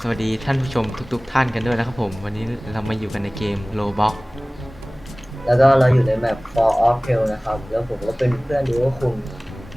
สวัสดีท่านผู้ชมทุก ๆ ท่านกันด้วยนะครับผม วันนี้เรามาอยู่กันในเกม Roblox แล้วก็เราอยู่ในแมป For of Hell นะครับ แล้วผมก็เป็นเพื่อนดูว่าคุง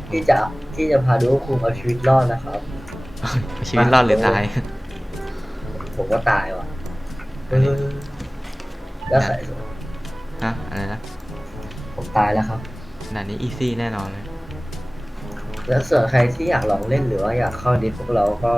ที่จะที่จะพาดูว่าคุงเอาชีวิตรอดนะครับเอาชีวิตรอดหรือตาย ผมก็ตายว่ะเออแล้วใครฮะอะไรนะ ผมตายแล้วครับด่านนี้อีซี่แน่นอนเลยแล้วส่วนใครที่อยากลองเล่นหรือว่าอยากเข้าดิสพวกเราก็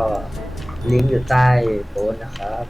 ลิงก์อยู่ใต้โพสต์นะครับ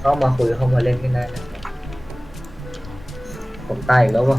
เข้ามาคุยเข้ามาเล่นกันได้นะครับผมตายอีกแล้ววะ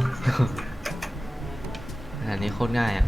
ด่านนี้โคตรง่ายอะ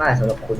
ง่ายสำหรับคุณ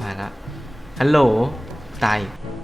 มาละฮัลโหลตาย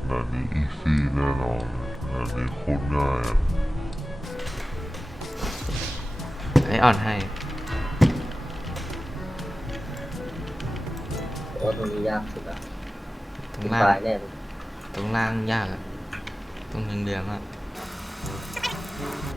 งานนี้อีซี่แน่นอนงานนี้โคตรง่ายอะไออ่อนให้ ผมว่าตรงนี้ยากสุดอะตรงคุณล่างตายแน่เลยตรงล่างยากอะตรงเหลืองๆอะ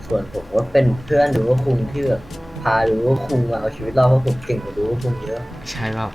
ส่วนผมก็เป็นเพื่อนหรือว่าคุงที่แบบพาหรือว่าคุงมาเอาชีวิตรอดเพราะผมเก่งกว่าหรือว่าคุงเยอะใใช่เปล่า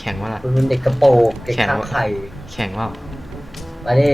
แข็งวะล่ะ คุณเป็นเด็กกระโปรงเด็กแข่งข้างวะไข่แข็งเปล่ามาดิ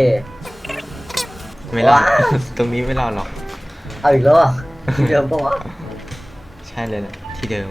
ไม่รอด ว้าตรงนี้ไม่รอดหรอก เอาอีกแล้วอะที่เดิมปะวะใช่เลยแหละที่เดิม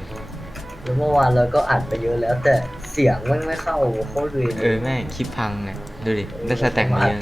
แล้วเมื่อวานเราก็อัดไปเยอะแล้วแต่ เสียงมันไม่เข้าโคตรเวียนเออแม่งคลิปพังเนี่ยดูดิได้สแต็กมาเยอะ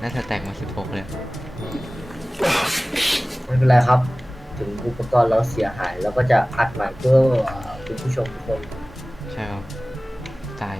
ได้สแต็กมาสิบหกเลยไม่เป็นไรครับ ถึงอุปกรณ์เราเสียหายเราก็จะอัดใหม่เพื่อคุณผู้ชมทุกคน ใช่ครับตาย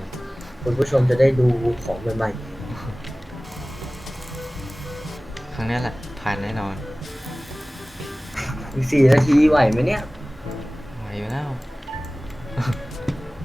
คุณผู้ชมจะได้ดูของใหม่ครั้งนี้แหละผ่านแน่นอนๆอีกสี่นาทีไหวไหมเนี่ยไหวอยู่แล้วแ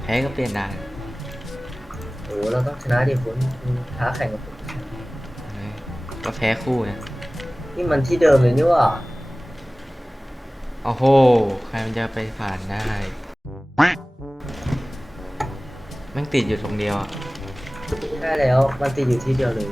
พ้ก็เปลี่ยนได้โอ้เราต้องชนะดิคุณคุณท้าแข่งกับผมเออก็แพ้คู่นะนี่มันที่เดิมเลยนี่หว่าโอ้โหใครมันจะไปผ่านได้แม่งติดอยู่ตรงเดียวอะใช่แล้วมันติดอยู่ที่เดียวเลย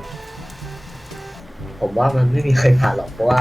ผมว่ามันไม่มีใครผ่านหรอกเพราะว่า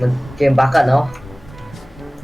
มันเกมบั๊กอะเนาะ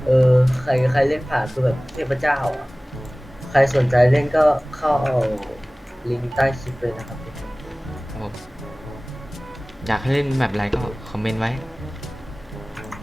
เออใครใครเล่นผ่านคือแบบเทพเจ้าอะ ใครสนใจเล่นก็เข้าเอาลิงก์ใต้คลิปเลยนะครับโอ้อยากให้เล่นแบบอะไรก็คอมเมนต์ไว้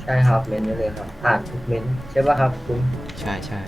ใช่ครับเมนต์ไว้เลยครับ อ่านทุกเมนต์ใช่ป่ะครับคุณ ใช่ใช่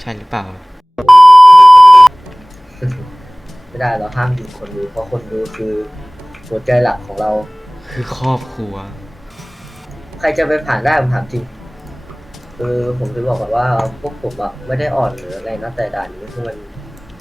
ใช่หรือเปล่า ไม่ได้เราห้ามหยุดคนดูเพราะคนดูคือหัวใจหลักของเรา คือครอบครัว ใครจะไปผ่านได้ผมถามจริง คือผมจะบอกก่อนว่าพวกผมอะไม่ได้อ่อนหรืออะไรนะแต่ด่านนี้คือมัน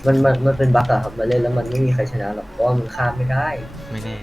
มันมันมันเป็นบั๊กอะครับมาเล่นแล้วมันไม่มีใครชนะหรอกเพราะว่ามันข้ามไม่ได้ ไม่แน่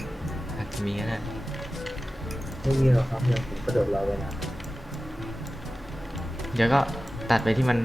อาจจะมีก็ได้ไม่มีหรอกครับเนี่ยผมกระโดดเราเลยนะเดี๋ยวก็ตัดไปที่มัน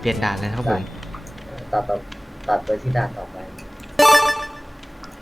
เปลี่ยนด่านเลยนะครับผม ตัดต่อตัดไปที่ด่านต่อไป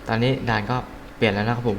ตอนนี้ด่านก็เปลี่ยนแล้วนะครับผม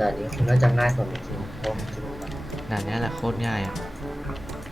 ด่านนี้คงน่าจะง่ายกว่าเมื่อกี้เพราะผมคิดว่าด่านนี้แหละโคตรง่ายอะ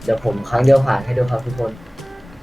เดี๋ยวผมครั้งเดียวผ่านให้ดูครับทุกคน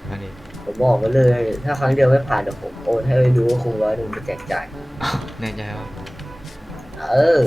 มาดิผมบอกไว้เลย ถ้าครั้งเดียวไม่ผ่านเดี๋ยวผมโอนให้ไปดูว่าคงร้อยหนึ่งไปแจกจ่ายอ้าวแน่ใจว่าเออ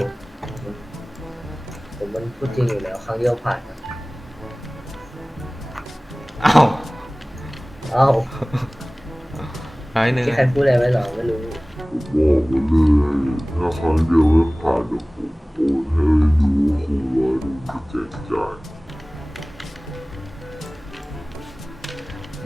ผมมันพูดจริงอยู่แล้ว ครั้งเดียวผ่านครับอ้าวเอ้าร้อยหนึ่งที่ใครพูดอะไรไว้หรอไม่รู้ บอกไว้เลยถ้าครั้งเดียวไม่ผ่านเดี๋ยวผมโอนให้ดูครูร้อยหนึ่งจะแจกจ่าย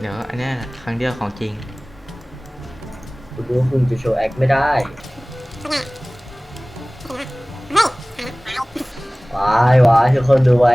ดี๋ยวอันเนี้ยแหละครั้งเดียวของจริงคุณรู้ว่าคุณจะโชว์แอคไม่ได้วายวายทุกคนดูไว้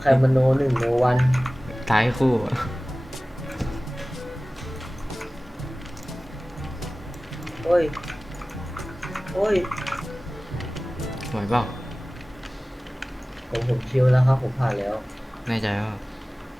ใครมันโนหนึ่งโนวันท้ายคู่โอ้ย โอ้ยไหวเปล่าผมผมคิวแล้วครับ ผมผ่านแล้ว แน่ใจว่า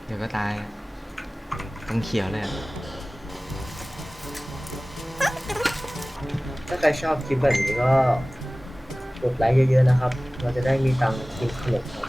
เดี๋ยวก็ตายอะ ต้องเขียวเลยอะถ้าใครชอบคลิปแบบนี้ก็กดไลค์เยอะๆนะครับ เราจะได้มีตังค์กินขนมครับ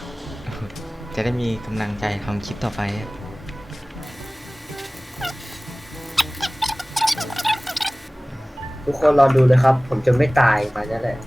จะได้มีกำลังใจทำคลิปต่อไปอะทุกคนรอดูเลยครับ ผมจะไม่ตายมาเนี่ยแหละ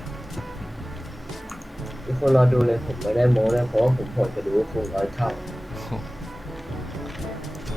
ทุกคนรอดูเลยผมไม่ได้โม้เลยเพราะว่าผมโหดจะดูว่าคุณร้อยเท่า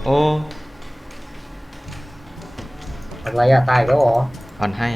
โอ้ ทำไรอะตายก็หรออ่อนให้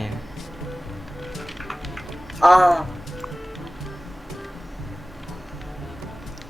อ้า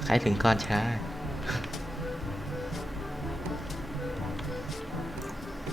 ใครถึงก่อนช้า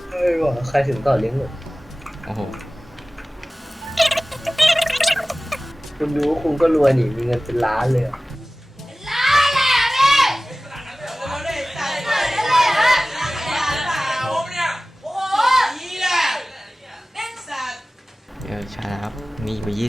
เฮ้ยว่ะใครถึงก่อนเลี้ยงหนูโอ้โห คุณดูคุณก็รวยนี่มีเงินเป็นล้านเลยอะ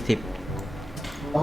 สิบโอ้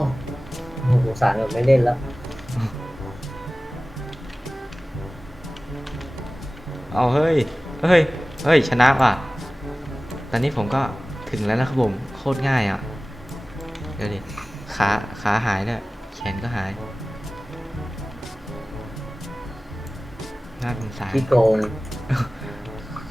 โหสงสารแบบไม่เล่นแล้ว เอาเฮ้ย เฮ้ย เฮ้ย ชนะว่ะ ตอนนี้ผมก็ถึงแล้วนะครับผม โคตรง่ายอะ เดี๋ยวดิขาขาหายเนี่ยแขนก็หายหน้าเป็นสายที่โกง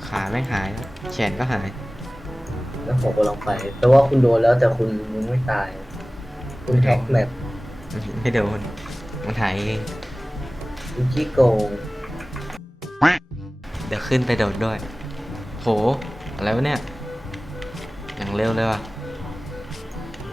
ขาไม่หายแล้วแขนก็หาย แล้วผมก็ลองไป แต่ว่าคุณโดนแล้วแต่คุณยังไม่ตาย คุณแท็กแมปไม่โดนมันหายเองคุณขี้โกงเดี๋ยวขึ้นไปโดดด้วย โห อะไรวะเนี่ย อย่างเร็วเลยว่ะ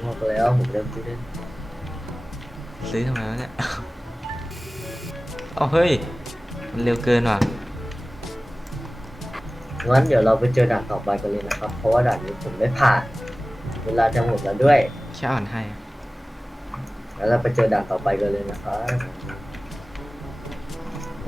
บอกแล้วผมเริ่มที่เล่นซื้อทำไมวะเนี่ย เอาเฮ้ย มันเร็วเกินว่ะ งั้นเดี๋ยวเราไปเจอด่านต่อไปกันเลยนะครับ เพราะว่าด่านนี้ผมไม่ผ่าน เวลาจะหมดแล้วด้วย แค่อ่อนให้อะแล้วเราไปเจอด่านต่อไปกันเลยนะครับ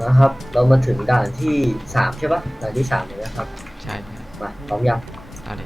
นะครับ เรามาถึงด่านที่สามใช่ปะด่านที่สามเลยนะครับใช่ใช่มาพร้อมยังเอาเด็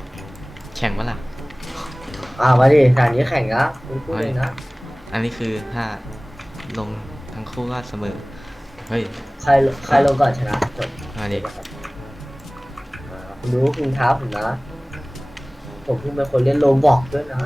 แข่งวะล่ะ อ่ามาดิด่านนี้แข่งนะคุณพูดเลยนะอันนี้คือถ้าลงทั้งคู่ก็เสมอ เฮ้ยใครใครลงก่อนชนะจบมาดินะครับอ่าคุณรู้คุณท้าผมนะ ผมเพิ่งเป็นคนเล่นโลบอกด้วยนะ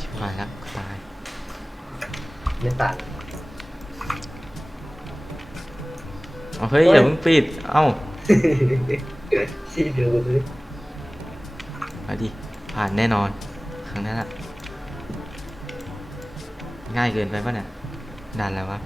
ชิบหายแล้วตาย ไม่ต่างเอาเฮ้ยเฮ้ยอย่าเพิ่งปิด เอ้าที่ดูเลยมาดิ ผ่านแน่นอน ครั้งนั้นอะง่ายเกินไปปะเนี่ยด่านอะไรวะ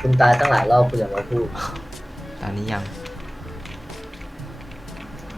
คุณตายตั้งหลายรอบคุณอย่ามาพูด ตอนนี้ยัง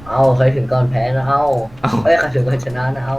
เอาเคยถึงก่อนแพ้นะเอาเอ้าเอ้ยใครถึงก่อนชนะนะเอา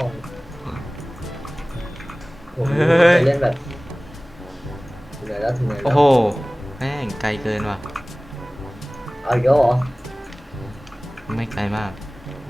ผมเฮ้ยเคยเล่นแบบถึงไหนแล้วถึงไหนแล้โอ้วโหแม่งไกลเกินว่ะ เอาอีกแล้วเหรอไม่ไกลมาก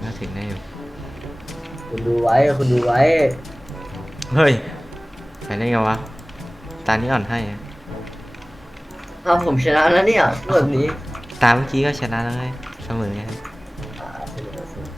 น่าถึงได้อยู่ คุณดูไว้คุณดูไว้เฮ้ยไปได้ไงวะ ตานี้อ่อนให้อะถ้าผมชนะแล้วเนี่ยแบบนี้ ตาเมื่อกี้ก็ชนะแล้วไงเสมอไงอ่าสนุกสนุก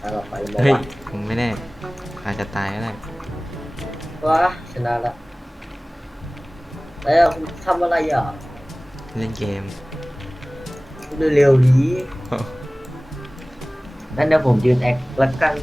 ถ้าเราไปมาเฮ้ยว่าผมไม่แน่อาจจะตายก็ได้ว้าชนะละแล้วคุณทำอะไรอะเล่นเกมคุณเร็วๆนี้นั่นเดี๋ยวผมยืนแอคละกัน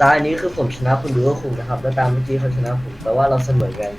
ตาอันนี้คือผมชนะคุณดูว่าคุณนะครับ แล้วตามเมื่อกี้เขาชนะผมแปลว่าเราเสมอกัน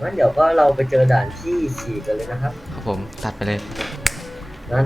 งั้นเดี๋ยวก็เราไปเจอด่านที่สี่กันเลยนะครับ ครับผมตัดไปเลยงั้น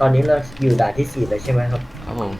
ตอนนี้เราอยู่ด่านที่สี่เลยใช่ไหมครับครับผม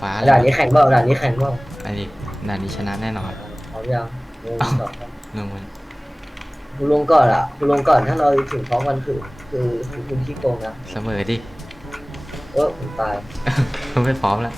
ฟ้าเลด่านยนี้แข่งเปล่าด่านนี้แข่งเปล่าอันนี้ด่านนี้ชนะแน่นอนพร้อมยังหนึ่งสองสามลงมันคุณลงก่อนอะคุณลงก่อนถ้าเราถึงพร้อมกันคือคือคือคุณขี้โกงนะเสมอดิเออผมตายไม่พร้อมแล้ว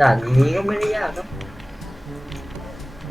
ด่านนี้ก็ไม่ได้ยากครับ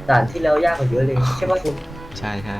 ด่านที่แล้วยากกว่าเยอะเลยใช่ไหมคุณ ใช่ใช่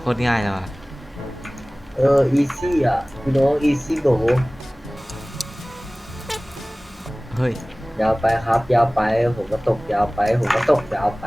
โคตรง่ายเลยว่ะเออ easy อะ you know easy bro เฮ้ย ยาวไปครับ ยาวไป ผมก็ตกยาวไป ผมก็ตกยาวไป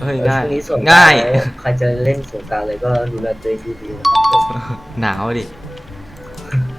เฮ้ยเออง่ายช่วงนี้ส่วนง่ายใครจะเล่นสงกรารเลยก็ดูแลตัวเองดีๆนะครับผมหนาวดิ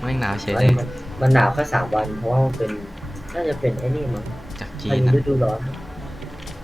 แม่งหนาวเฉยมัเลนยมันมันหนาวแค่สามวัน เพราะว่ามันเป็น น่าจะเป็นไอ้นี่มั้ง จากจีพานยุนะฤดูร้อน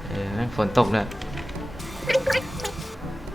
เออแม่งฝนตกเลย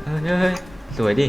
เฮ้ยเฮ้ยเฮ้ยสวยดิ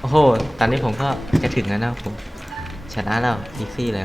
โอ้โห ตอนนี้ผมก็จะถึงแล้วนะครับผม ชนะแล้วอีซี่เลย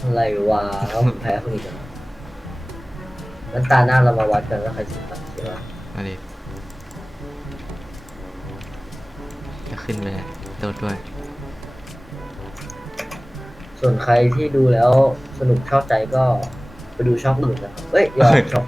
อะไรวะผมแพ้คนอีกแล้วงั้นตาหน้าเรามาวัดกันว่าใครชนะใช่ไหมมาดิจะขึ้นไปเลยโดดด้วย ส่วนใครที่ดูแล้วสนุกชอบใจก็ไปดูช่องอื่นนะครับเอ้ยอย่าเฮ้ยช่อง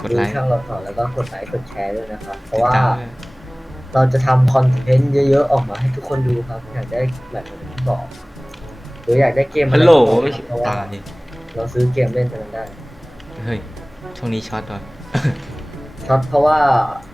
กดดูไลค์ช่องเราต่อแล้วก็กดไลค์กดแชร์ด้วยนะครับ เพติราะดว่าตามด้วยเราจะทำคอนเทนต์เยอะๆออกมาให้ทุกคนดูครับอยากได้แบบที่บอกหรืออยากได้เกมฮัลโหลอะไรก็บอกเพราะว่าตายเราซื้อเกมเล่นกันได้ เฮ้ย ช่วงนี้ช็อตว่ะช็อตเพราะว่า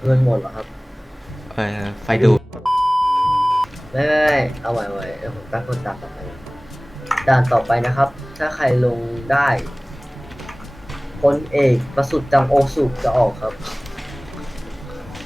เงินหมดเหรอครับเออไฟดูดไม่ไม่ไม่เอาไว้ไว้เดี๋ยวผมตั้งคนตัดต่อไป ด่านต่อไปนะครับ ถ้าใครลงได้พลเอกประสุทธิ์จังโอสุจะออกครับ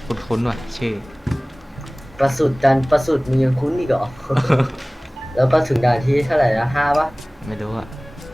คุ้นๆว่ะชื่อ ประสุทธิ์จันทร์ประสุทธิ์มียังคุ้นอีกเหรอ แล้วก็ถึงด่านที่เท่าไหร่นะห้าปะไม่รู้อะ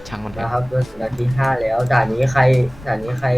ช่างมันไปนะครับเริ่มถึงด่านที่ห้าแล้ว ด่านนี้ใครด่านนี้ใคร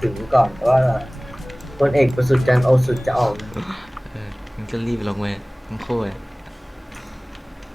ถึงก่อนเพราะว่าพลเอกประสุทธิ์จันทร์โอสุจะออกนะเออมันก็รีบลงไปทั้งคู่เลย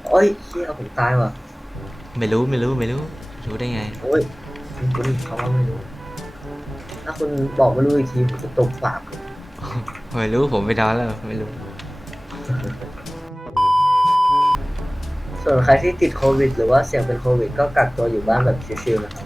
โอ้ยเชี่ยผมตายว่ะ ไม่รู้ไม่รู้ไม่รู้ รู้ได้ไง โอ้ยคุณคุณเขาว่าไม่รู้ ถ้าคุณบอกไม่รู้อีกทีผมจะตบปากคุณไม่รู้ผมไปนอนแล้วไม่รู้ ส่วนใครที่ติดโควิด หรือว่าเสี่ยงเป็นโควิด ก็กักตัวอยู่บ้านแบบชิลๆนะครับ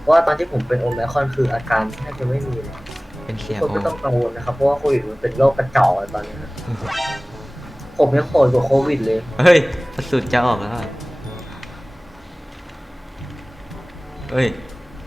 เพราะว่าตอนที่ผมเป็นโอมไมครอนคืออาการแทบจะไม่มีเลยเป็นทุเสีกยคนโอก็ต้องกังวลนะครับ เพราะว่าโควิดมันเป็นโรคกระจอกอะตอนนี้นะผมยังโหดกว่าโควิดเลย เฮ้ยประสุดจะออกแล้วอะ เฮ้ย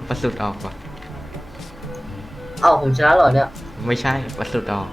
ประสุดออกว่ะ เอ้าผมชนะเหรอเนี่ย ไม่ใช่ ประสุดออก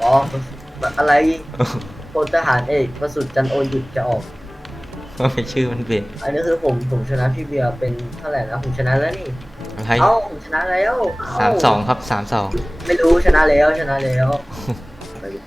อ๋ออะไรพลทหารเอกประสุทธิ์จันทร์โอหยุดจะออกเพราะเป็นชื่อมันเปลี่ยนอันนี้คือผมผมชนะพี่เบียร์เป็นเท่าไหร่นะผมชนะแล้วนี่ อะไรเอ้าผมชนะแล้วเสามสองครับสามสองไม่รู้ชนะแล้วชนะแล้วไปดิ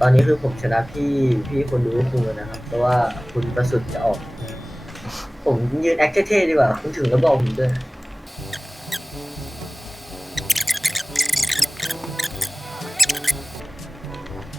ตอนนี้คือผมชนะพี่พี่คนรู้คุณแล้วนะครับ เพราะว่าคุณประสุทธิ์จะออก ผมยืนแอคเท่ๆดีกว่าคุณถึงแล้วบอกผมด้วย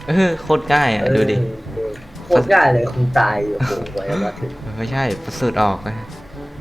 เออโคตรง่ายอะ ดูดิเออโคตรง่ายเลยคุณตายอยู่โอ้โหกว่าจะมาถึงไม่ใช่ประสุดออกนะ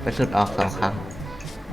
ประสุดออกสองครั้ง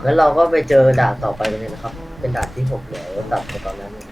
งั้นเราก็ไปเจอด่านต่อไปกันเลยนะครับ เป็นด่านที่หกเดี๋ยวตัดไปตอนนั้นเลย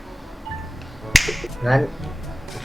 งั้น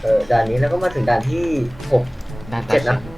เออด่านนี้แล้วก็มาถึงด่านที่หกด้านเจ็ตัดดสินะน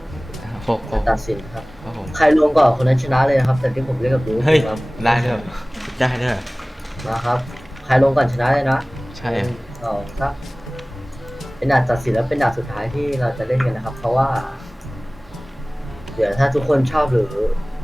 หกหกตัดสินครับ ครับผมใครลงก่อนคนนั้นชนะเลยนะครับ แต่ที่ผมเล่นกับรู้เฮ้ยครับได้ด้วยได้ด้วยมาครับ ใครลงก่อนชนะเลยนะใช่หอะนึ่งสองสามเป็นด่านตัดสินแล้วเป็นด่านสุดท้ายที่เราจะเล่นกันนะครับ เพราะว่า เดี๋ยวถ้าทุกคนชอบหรือ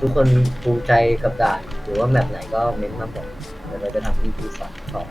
ทุกคนภูมิใจกับด่านหรือว่าแมปไหนก็เม้นต์มาบอกเดี๋ยวเราจะทำ EP สองต่อ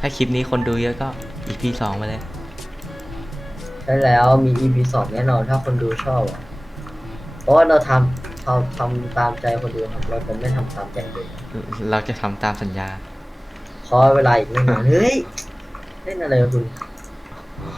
ถ้าคลิปนี้คนดูเยอะก็อีพีสองมาเลย ใช่แล้วมี EP สองแน่นอนถ้าคนดูชอบอะเพราะว่าเราทำเราทำตามใจคนดูครับเราจะไม่ทำตามใจตัวเองเราจะทำตามสัญญา ขอเวลาอีกไม่นานเฮ้ยเล่นอะไรอะคุณ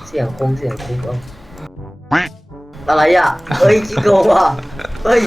เสียงคงเสียงคุกเอาอะไรอะเฮ้ยขี้โกงอะเฮ้ย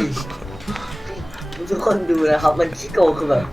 ทุกคนดูนะครับ มันขี้โกงคือแบบ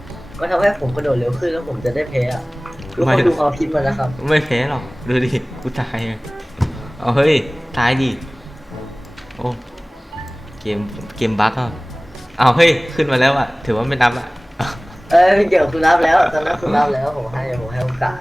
มันทำให้ผมกระโดดเร็วขึ้นแล้วผมจะได้เพย์อะทุกคนดูความคิดมันนะครับ ไม่แพ้หรอก ดูดิ กูตายอะ เอาเฮ้ยตายดิโอ้เกมเกมบั๊กอะเอาเฮ้ยขึ้นมาแล้วอะถือว่าไม่นับอะเอ้ยไม่เกี่ยวกับคุณรับแล้วตอนนั้นคุณรับแล้วผมให้ผมให้โอกาส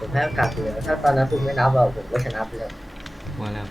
ผมให้โอกาสคุณแล้วถ้าตอนนั้นคุณไม่นับอะผมก็ชนะไปแล้วมาแล้ว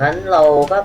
งั้นเราก็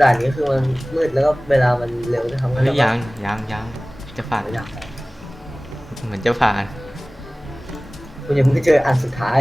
ด่านนี้คือมันมืดแล้วก็เวลามันเร็วด้วยครับเฮ้ยยังยังยังจะผ่านไม่อยากเหมือนจะผ่าน คุณยังไม่เจออันสุดท้าย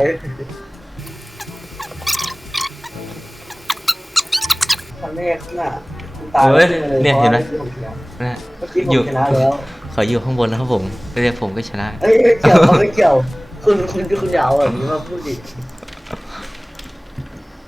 ทำได้ไงคุณอะคุณตายเฮ้ยขึ้มาลเนี่ยเห็นไหมพราะว่านะเมื่อกี้ผมอยู่ชนะแล้ว ขออยู่ข้างบนนะครับผมเรียกผมก็ชนะ เอ้ยไม่เกี่ยวเขาไม่เกี่ยว คุณคุณคุณอย่าเอาแบบนี้มาพูดดิ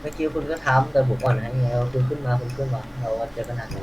เมื่อกี้คุณก็ทำแต่ผมอ่อนให้ไงว่าคุณขึ้นมาคุณขึ้นมาเราวัดเจอขนาดไหน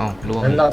อ๋อล่วง งั้นเรา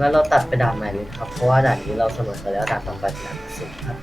งั้นเราตัดไปด่านใหม่เลยครับ เพราะว่าด่านนี้เราเสมอกันแล้วด่านต่อไปเป็นด่านที่สิบครับ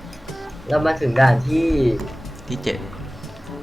เรามาถึงด่านที่ที่เจ็ด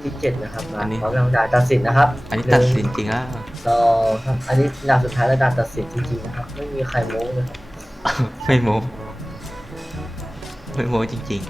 ที่เจ็ดนะครับมาอันนี้ พร้อมกับด่านตัดสินนะครับอันนี้ตัดสินจริงอะสองครับอันนี้ด่านสุดท้ายและด่านตัดสินจริงๆนะครับ ไม่มีใครโม้เลยครับไม่โม้ไม่โม้จริง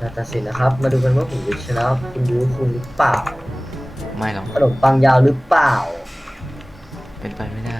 ด่านตัดสินนะครับ มาดูกันว่าผมจะชนะคุณยูคุณหรือเปล่า ๆ ไม่หรอกขนมปังยาวหรือเปล่าเป็นไปไม่ได้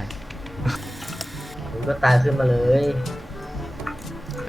คุณก็ตายขึ้นมาเลย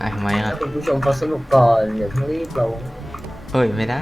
ตายทำไมอะถ้าคุณผู้ชมเขาสนุกก่อนอย่าเพิ่งรีบลงเฮ้ยไม่ได้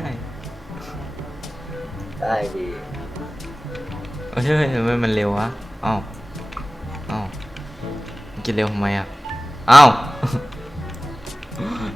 ได้ดีเอ้ยเฮ้ยทำไมมันเร็ววะอ้าวอ้าวมันจะเร็วทำไมอะอ้าว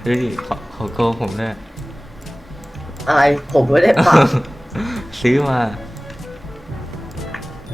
ดูดิขอขอโกงผมด้วย อะไรผมไม่ได้ปรับ ซื้อมา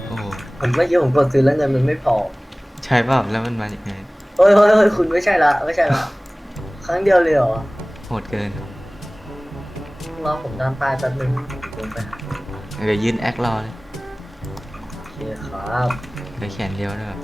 โอ้โหผมไม่อกี้ผมกดซื้อแล้วเงินมันไม่พอ ใช่เปล่าแล้วมันมาอย่างไง เฮ้ยเฮ้ยเฮ้ยคุณไม่ใช่ละไม่ใช่ละครั้งเดียวเลยเหรอโหดเกินรอผมด้านใต้แป๊บนึงลงไปหาเดี๋ยวยืนแอครอเลยโอเคครับเดี๋ยวแขนเดียวด้วย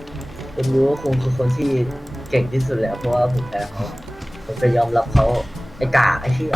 ผมรู้ว่าคุณคือคนที่เก่งที่สุดแล้ว เพราะว่าผมแพ้เขาผมจะยอมรับเขาไอ้กากไอ้ที่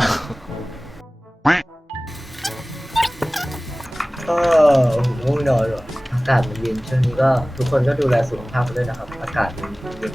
เออผมง่วงนอนว่ะอากาศมันเย็นช่วงนี้ก็ทุกคนก็ดูแลสุขภาพกันด้วยนะครับ อากาศมันเย็น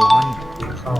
ร้อนกินข้าว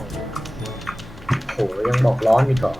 โหยังบอกร้อนดีกว่า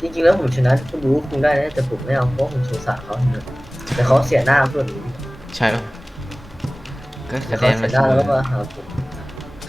จริงๆแล้วผมชนะคุณรู้คุณได้นะแต่ผมไม่เอาเพราะผมสงสารเขาเนี่ยแต่เขาเสียหน้าเพื่อนผมใช่ปะก็แต่คะแนเขานเสีมันยหเสน้ามแล้วก็อมาหาผม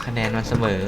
คะแนนมันเสมอ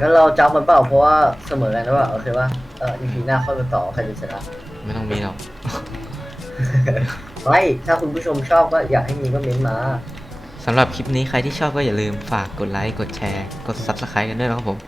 งั้นเราจับมันเปล่าเพราะว่าเสมอกันนะว่าโอเคว่าเอออีพีหน้าค่อยมาต่อใครจะชนะไม่ต้องมีหรอกไม่ถ้าคุณผู้ชมชอบก็อยากให้มีก็เม้นต์มา สำหรับคลิปนี้ใครที่ชอบก็อย่าลืมฝากกดไลค์กดแชร์ กด subscribe กันด้วยนะครับผม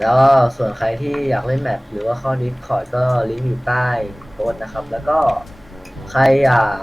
แล้วก็ส่วนใครที่อยากเล่นแมปหรือว่าเข้าดิสคอร์ดก็ลิงก์อยู่ใต้โพสต์นะครับ แล้วก็ใครอยาก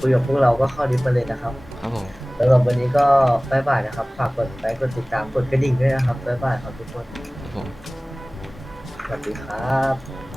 คุยกับพวกเราก็เข้าดิสมาเลยนะครับครับผม สำหรับวันนี้ก็บายบายนะครับฝากกดไลค์กดติดตามกดกระดิ่งด้วยนะครับบายบายครับทุกคนครับผม สวัสดีครับ